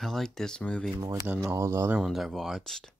I like this movie more than all the other ones I've watched.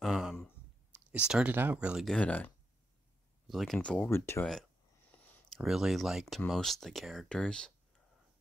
Um, it started out really good. I was looking forward to it. Really liked most of the characters.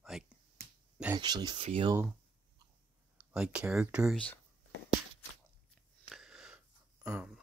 Like, they actually feel like characters. Um,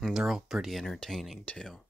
they're all pretty entertaining too.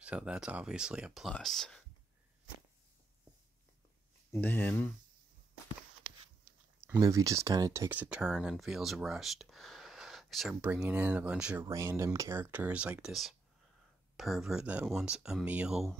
So that's obviously a plus. Then, the movie just kind of takes a turn and feels rushed. They start bringing in a bunch of random characters like this pervert that wants a meal.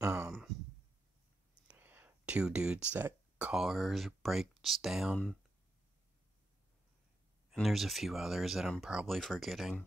Um, two dudes that cars breaks down. And there's a few others that I'm probably forgetting.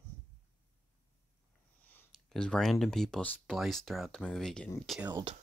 Because random people spliced throughout the movie getting killed.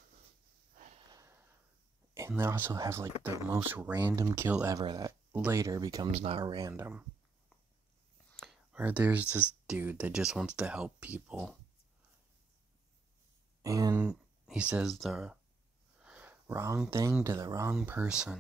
And they also have like the most random kill ever that later becomes not random. Where there's this dude that just wants to help people. And he says the wrong thing to the wrong person.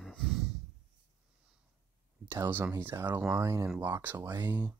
He tells him he's out of line and walks away.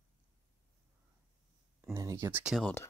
And then he gets killed.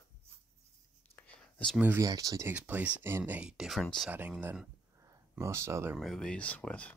This movie actually takes place in a different setting than most other movies, with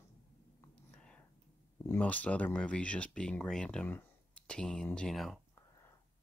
most other movies just being random teens, you know,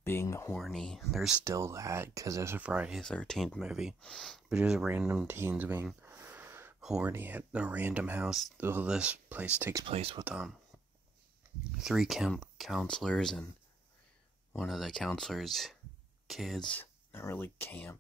being horny. There's still that because it's a Friday the 13th movie, but just random teens being horny at a random house. This place takes place with um three camp counselors and one of the counselors' kids. Not really camp,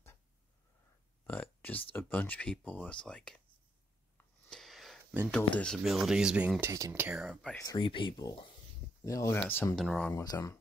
but just a bunch of people with like mental disabilities being taken care of by three people. They all got something wrong with them.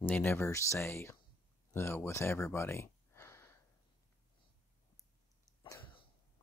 They never say, though, with everybody.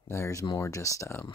There's more just um,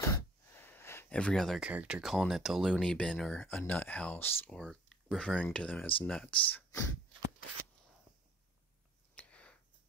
every other character calling it the loony bin or a nut house or referring to them as nuts.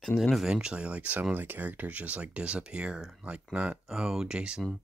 and then eventually, like some of the characters just like disappear. Like not oh Jason,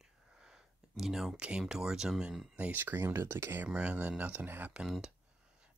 you know, came towards them and they screamed at the camera and then nothing happened.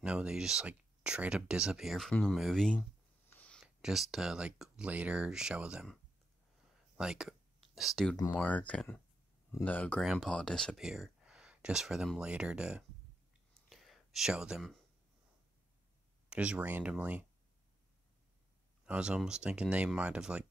No, they just like straight up disappear from the movie, just to like later show them. Like dude Mark and the grandpa disappear, just for them later to show them. Just randomly. I was almost thinking they might have like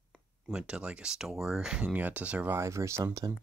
went to like a store and you had to survive or something.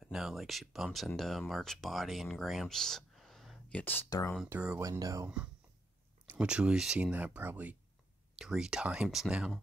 But no, like she bumps into Mark's body and Gramps gets thrown through a window. Which we've seen that probably three times now.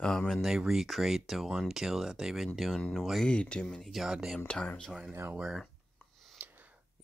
Um, and they recreate the one kill that they've been doing way too many goddamn times by now, where,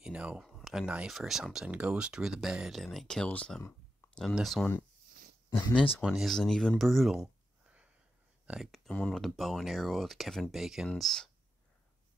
you know, a knife or something goes through the bed and it kills them. And this one, this one isn't even brutal. Like the one with the bow and arrow with Kevin Bacon's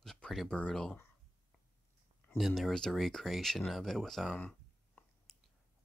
was pretty brutal. then there was the recreation of it with um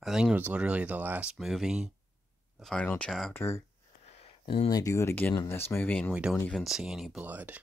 I think it was literally the last movie, the final chapter. And then they do it again in this movie, and we don't even see any blood.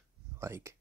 Like,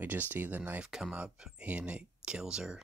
we just see the knife come up and it kills her.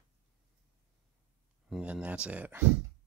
And then that's it.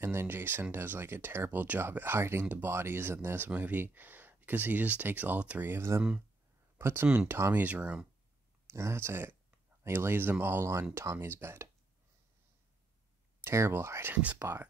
And then Jason does like a terrible job at hiding the bodies in this movie because he just takes all three of them, puts them in Tommy's room, and that's it. He lays them all on Tommy's bed. Terrible hiding spot.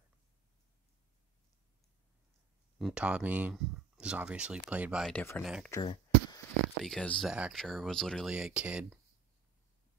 And Tommy is obviously played by a different actor because the actor was literally a kid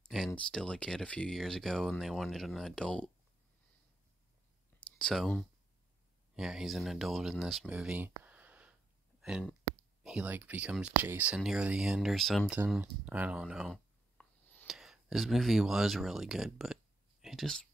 and still a kid a few years ago and they wanted an adult. So, yeah, he's an adult in this movie. And he like becomes Jason near the end or something. I don't know. This movie was really good, but it just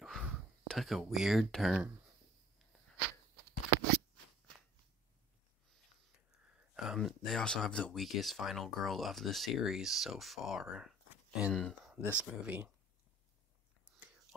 took a weird turn. Um, they also have the weakest final girl of the series so far in this movie.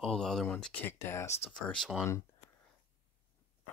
All the other ones kicked ass. The first one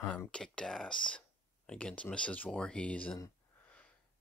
um, kicked ass against Mrs. Voorhees, and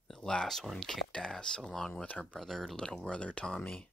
the last one kicked ass along with her brother, little brother Tommy.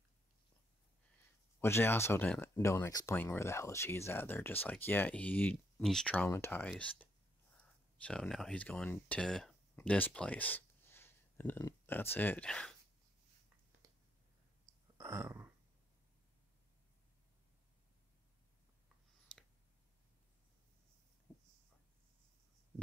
Which they also don't, don't explain where the hell she's at. They're just like, yeah, he he's traumatized. So now he's going to this place. And then that's it.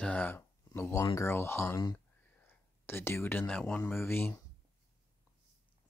the the one girl hung the dude in that one movie.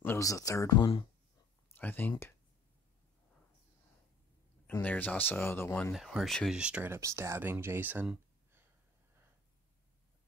That was the third one, I think. And there's also the one where she was just straight up stabbing Jason.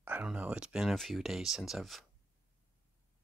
I don't know, it's been a few days since I've,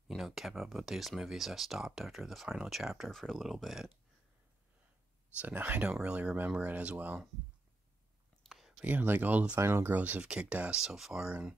you know, kept up with these movies. I stopped after the final chapter for a little bit. So now I don't really remember it as well. But yeah, like all the final girls have kicked ass so far, and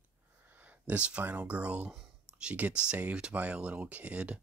this final girl, she gets saved by a little kid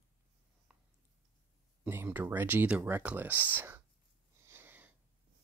named Reggie the Reckless.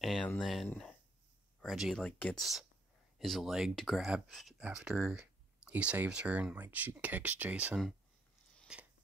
And then Reggie like gets his leg grabbed after he saves her and like she kicks Jason.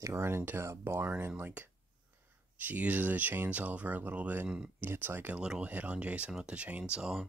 They run into a barn and like she uses a chainsaw for a little bit and gets like a little hit on Jason with the chainsaw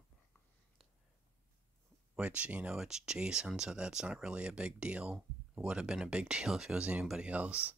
which, you know, it's Jason, so that's not really a big deal. Would have been a big deal if it was anybody else.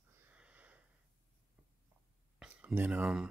Then, um,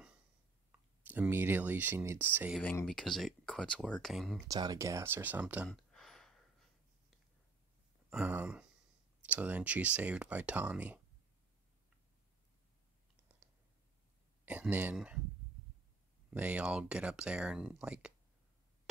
immediately she needs saving because it quits working. It's out of gas or something. Um, so then she's saved by Tommy. And then they all get up there and, like,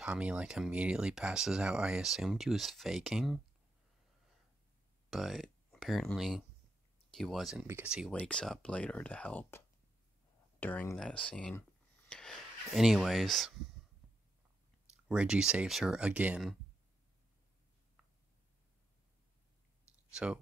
Tommy like immediately passes out. I assumed he was faking, but apparently he wasn't because he wakes up later to help during that scene. Anyways, Reggie saves her again. So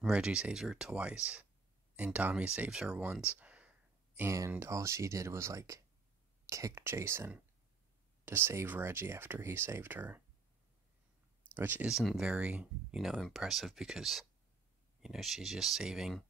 Reggie saves her twice, and Tommy saves her once, and all she did was like kick Jason to save Reggie after he saved her. Which isn't very, you know, impressive because, you know, she's just saving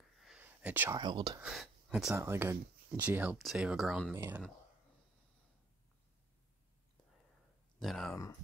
a child. It's not like a she helped save a grown man. Then um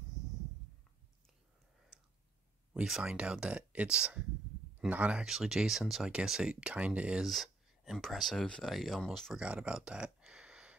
we find out that it's not actually Jason, so I guess it kind of is impressive. I almost forgot about that.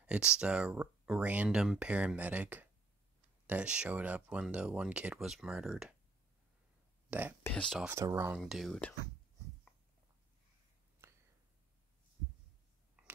It's the random paramedic that showed up when the one kid was murdered. That pissed off the wrong dude.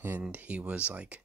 And he was like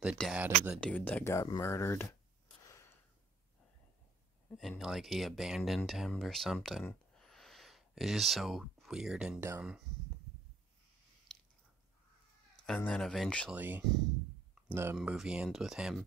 the dad of the dude that got murdered. And like he abandoned him or something. It's just so weird and dumb. And then eventually, the movie ends with him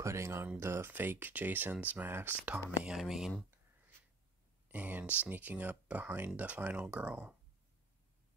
putting on the fake Jason's mask, Tommy, I mean, and sneaking up behind the final girl.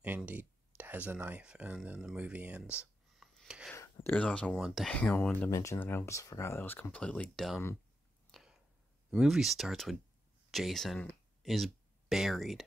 And he has a knife, and then the movie ends. There's also one thing I wanted to mention that I almost forgot that was completely dumb. The movie starts with Jason is buried,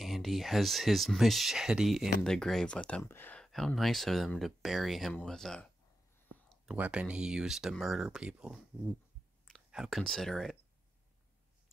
and he has his machete in the grave with him. How nice of them to bury him with a weapon he used to murder people. How considerate.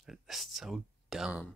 It's so dumb.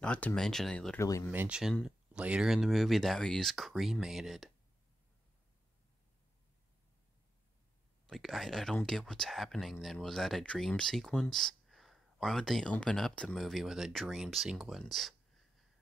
Not to mention, they literally mention later in the movie that he's cremated. Like, I, I don't get what's happening then. Was that a dream sequence? Why would they open up the movie with a dream sequence?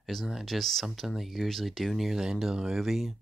Isn't that just something they usually do near the end of the movie?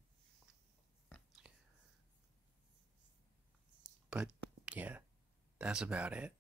But yeah, that's about it.